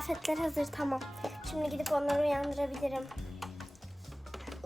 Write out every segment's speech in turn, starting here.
kıyafetler hazır tamam. Şimdi gidip onları uyandırabilirim.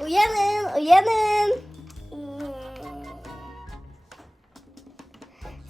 Uyanın, uyanın.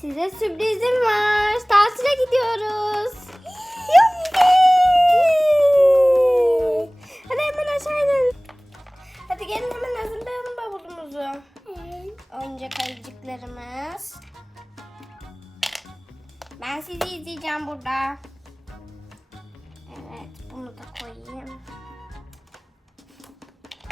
Size sürprizim var. Tatile gidiyoruz. Yuppi! Hadi hemen aşağı. Hadi gelin hemen hazırlayalım bavulumuzu. Oyuncak ayıcıklarımız. Ben sizi izleyeceğim burada.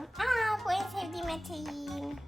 Aa, bu en sevdiğim eteğim.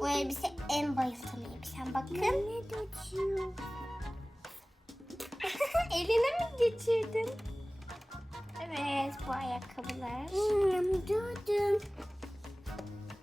Bu elbise en bayıldığım elbisem. Bakın. Ne geçiyor? Eline mi geçirdin? Evet, bu ayakkabılar. Durdum.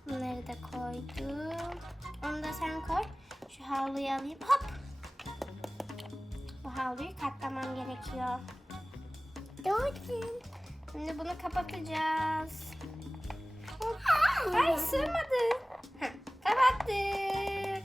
Bunları da koydum. Onu da sen koy. Şu havluyu alayım. Hop. Bu havluyu katlamam gerekiyor. Durdum. Şimdi bunu kapatacağız. Ay sığmadı. Heh, Kapattık.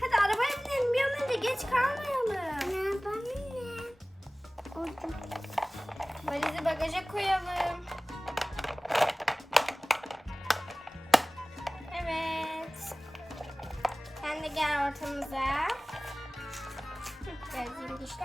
Hadi arabaya binelim bir an önce geç kalmayalım. Valizi bagaja koyalım. Evet. Sen de gel ortamıza. Hı, Gözlüğüm düştü.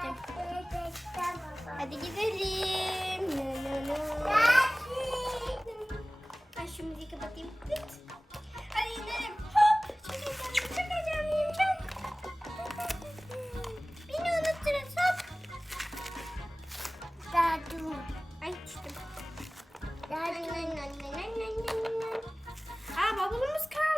Hadi gidelim. Ben şu müziği kapatayım. Pıt.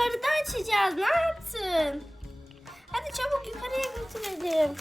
Yukarıda açacağız. Ne yaptın? Hadi çabuk yukarıya götürelim.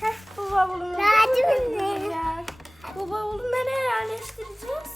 Heh, bu bavulunu koyacağız. Bu bavulu nereye yerleştireceğiz?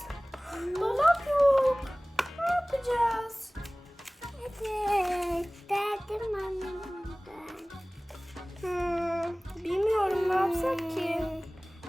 Dolap yok. Ne yapacağız? Evet, derdim annemden. Hmm, bilmiyorum ne yapsak ki.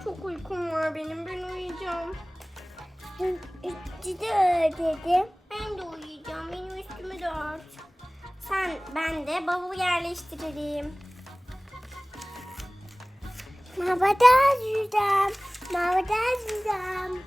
Çok uykum var benim. Ben uyuyacağım. Üstü de ödedim. Ben de uyuyacağım. Benim üstümü de ört. Sen, ben de bavulu yerleştirelim. Mavada yüzüm. Mavada yüzüm.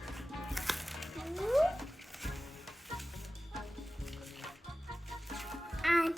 An.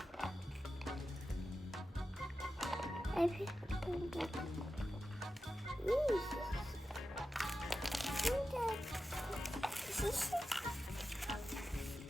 Evet.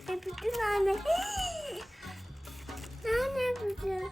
Bütün anne. Anne burada.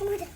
Burada.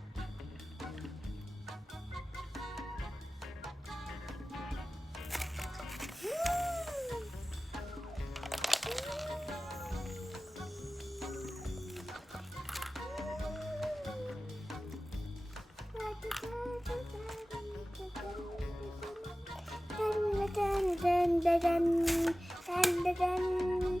Evet, dun, dun.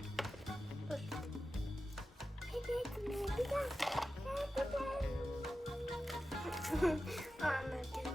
Anladım.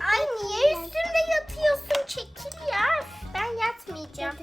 Ay niye üstümde yatıyorsun? Çekil ya. Ben yatmayacağım.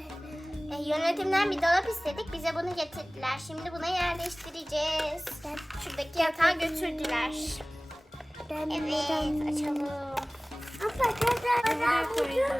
E, yönetimden bir dolap istedik. Bize bunu getirdiler. Şimdi buna yerleştireceğiz. Şuradaki yatağı götürdüler. Dun, Evet dun. açalım. Buraya dun. koyduk.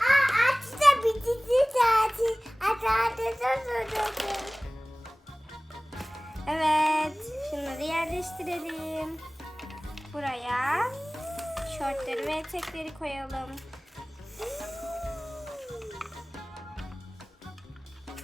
Aa, aç da bitirdi zaten. Aç, aç, aç, aç, aç, aç. Evet. Şunları yerleştirelim. Buraya şortları ve etekleri koyalım.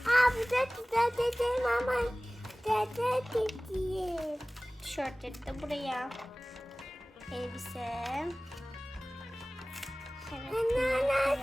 Aa, bu da güzel dedim ama güzel dedim. Tişörtleri de buraya elbisem. Evet. Anne anne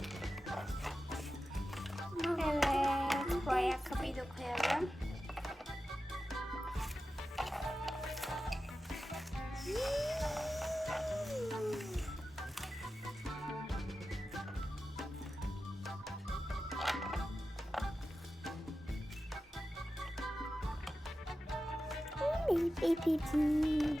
삐삐삐삐.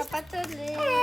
아빠 쫄래.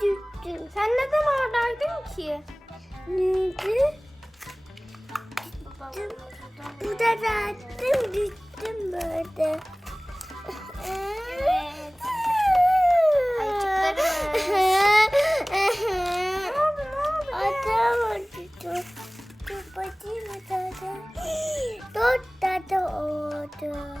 Oldu.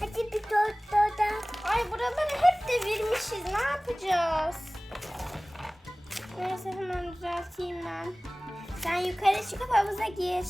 Hadi bir dört dada. Ay buraları hep devirmişiz. Ne yapacağız? Neyse hemen düzelteyim ben. Sen yukarı çıkıp havuza gir.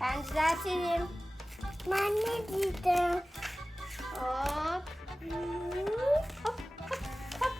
Ben düzeltirim. Ben ne diyeceğim? Hop. Hop hop hop.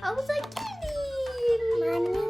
Havuza girdim. Ben ne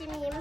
Güneşleneyim.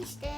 İşte.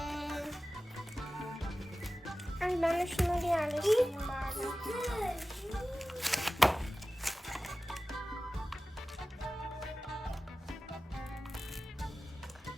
Ay ben de şunları yerleştireyim bari.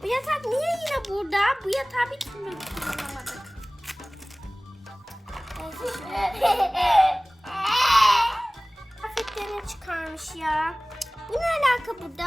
Bu yatak niye yine burada? Bu yatağı bir türlü kullanamadık. Neyse şöyle. Kıyafetlerini çıkarmış ya. Bu ne alaka burada?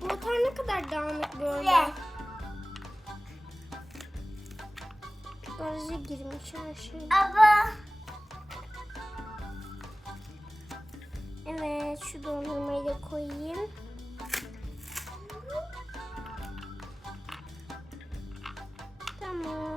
Bu otel ne kadar dağınık böyle. Ne? Garaja girmiş her şey. Ama Evet şu dondurmayı da koyayım. Tamam.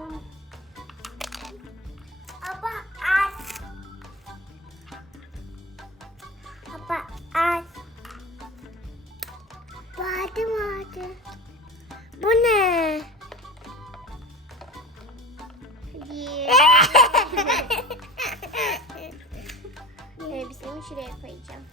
Şuraya koyacağım.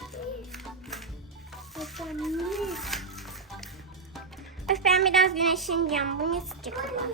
Öf ben biraz güneşleneceğim. Bu ne sıcak ama.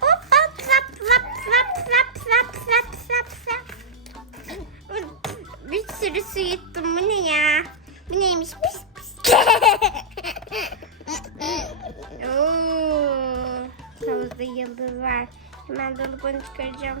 Hop hop zap zap zap zap zap. Bir sürü su yuttum. Bu ne ya? Bu neymiş? Pis pis. Oo, havuzda yıldız var. Hemen dalıp onu çıkaracağım.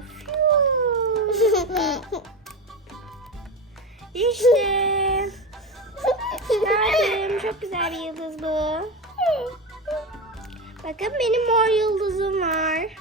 İşte. Çıkardım. Çok güzel bir yıldız bu. Bakın benim mor yıldızım var.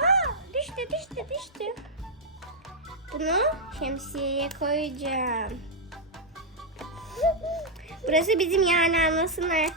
Aa, düştü düştü düştü. Bunu şemsiyeye koyacağım. Burası bizim yani anlasınlar.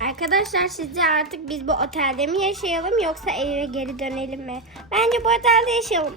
Arkadaşlar sizce artık biz bu otelde mi yaşayalım yoksa eve geri dönelim mi? Bence bu otelde yaşayalım.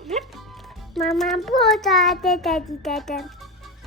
Mama burada dedi dedim.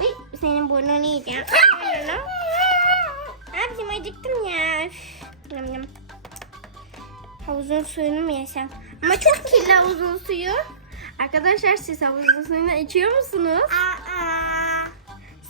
Uy, senin burnunu yiyeceğim. Burnunu. Abicim acıktım ya. Üf. Yum yum. Havuzun suyunu mu yesem? Ama çok kirli havuzun suyu. Arkadaşlar siz havuzun suyunu içiyor musunuz? Aa.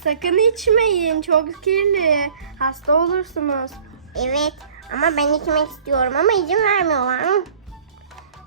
Sakın içmeyin. Çok kirli. Hasta olursunuz. Evet ama ben içmek istiyorum ama izin vermiyorlar.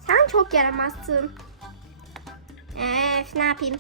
Sen çok yaramazsın. Öf ne yapayım?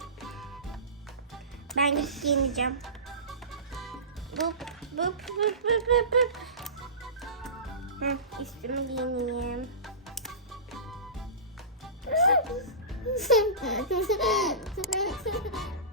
Ben gidip giyineceğim. Bup bup bup bup bup bup. Heh, üstümü giyineyim.